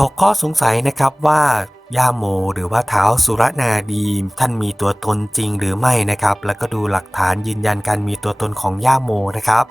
ถกข้อสงสัยนะครับว่าย่าโม หรือว่าเท้าสุรนาดีท่านมีตัวตนจริงหรือไม่นะครับ แล้วก็ดูหลักฐานยืนยันการมีตัวตนของย่าโมนะครับ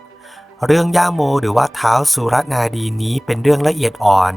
เรื่องย่าโม หรือว่าเท้าสุรนาดีนี้เป็นเรื่องละเอียดอ่อน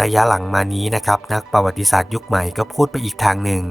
ระยะหลังมานี้นะครับ นักประวัติศาสตร์ยุคใหม่ก็พูดไปอีกทางหนึ่ง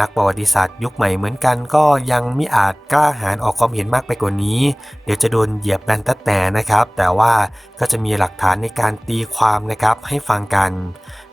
นักประวัติศาสตร์ยุคใหม่เหมือนกันก็ยังไม่อาจกล้าหาญออกความเห็นมากไปกว่านี้ เดี๋ยวจะโดนเหยียบแบนตัดแหนนะครับ แต่ว่าก็จะมีหลักฐานในการตีความนะครับให้ฟังกัน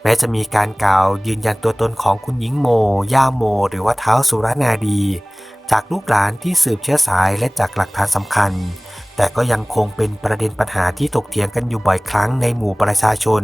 แม้จะมีการกล่าวยืนยันตัวตนของคุณหญิงโม ย่าโม หรือว่าเท้าสุรนาดี จากลูกหลานที่สืบเชื้อสายและจากหลักฐานสำคัญแต่ก็ยังคงเป็นประเด็นปัญหาที่ถกเถียงกันอยู่บ่อยครั้งในหมู่ประชาชน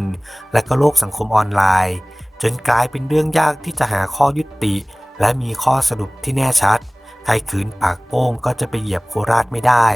และก็โลกสังคมออนไลน์ จนกลายเป็นเรื่องยากที่จะหาข้อยุติ และมีข้อสรุปที่แน่ชัด ใครขืนปากโป้งก็จะไปเหยียบโคราชไม่ได้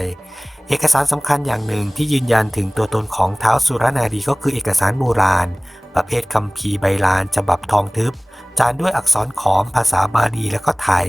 เอกสารสำคัญอย่างหนึ่งที่ยืนยันถึงตัวตนของเท้าสุรนารีก็คือเอกสารโบราณ ประเภทคัมภีร์ใบลานฉบับทองทึบ จานด้วยอักษรขอมภาษาบาลีและก็ไทย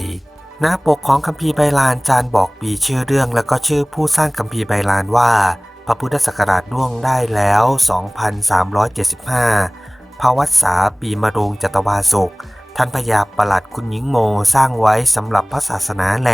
หน้าปกของคัมภีร์ใบลานจานบอกปีชื่อเรื่องแล้วก็ชื่อผู้สร้างคัมภีร์ใบลานว่า พระพุทธศักราชล่วงได้แล้ว 2375พระวัษษาปีมะโรงจัตวาสุก ท่านพญาประหลัดคุณหญิงโมสร้างไว้สำหรับพระศาสนาแล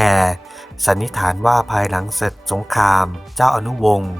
สันนิษฐานว่าภายหลังเสร็จสงคราม เจ้าอนุวงศ์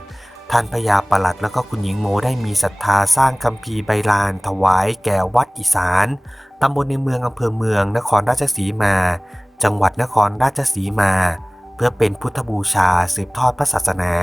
ท่านพญาประหลัดแล้วก็คุณหญิงโมได้มีศรัทธาสร้างคัมภีร์ใบลานถวายแก่วัดอีสานตำบลในเมืองอำเภอเมืองนครราชสีมา จังหวัดนครราชสีมา เพื่อเป็นพุทธบูชาสืบทอดพระศาสนา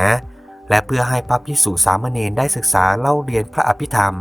และเพื่อให้พระพิสุสามเณรได้ศึกษาเล่าเรียนพระอภิธรรม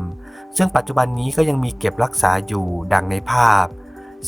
ซึ่งปัจจุบันนี้ก็ยังมีเก็บรักษาอยู่ดังในภาพ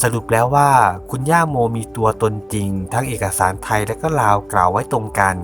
สรุปแล้วว่าคุณย่าโมมีตัวตนจริง ทั้งเอกสารไทยและก็ลาวกล่าวไว้ตรงกัน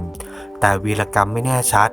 แต่วีรกรรมไม่แน่ชัด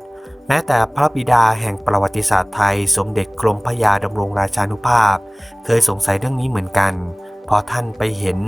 แม้แต่พระบิดาแห่งประวัติศาสตร์ไทย สมเด็จกรมพระยาดำรงราชานุภาพ เคยสงสัยเรื่องนี้เหมือนกันพราะท่านไปเห็น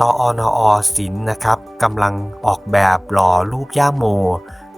ตออนอศิลป์นะครับกำลังออกแบบหล่อรูปย่าโม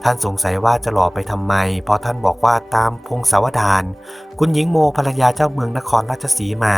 ท่านสงสัยว่าจะหล่อไปทำไม เพราะท่านบอกว่าตามพงศาวดารคุณหญิงโมภรรยาเจ้าเมืองนครราชสีมา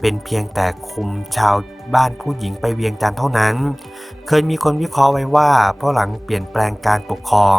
เป็นเพียงแต่คุมชาวบ้านผู้หญิงไปเวียงจันทร์เท่านั้น เคยมีคนวิเคราะห์ไว้ว่าเพราะหลังเปลี่ยนแปลงการปกครอง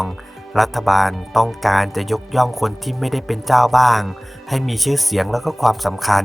รัฐบาลต้องการจะยกย่องคนที่ไม่ได้เป็นเจ้าบ้าง ให้มีชื่อเสียงแล้วก็ความสำคัญ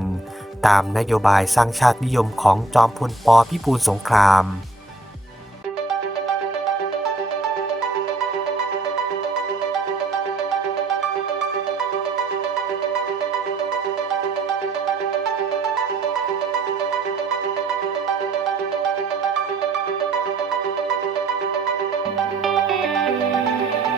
ตามนโยบายสร้างชาตินิยมของจอมพลปพิบูลสงคราม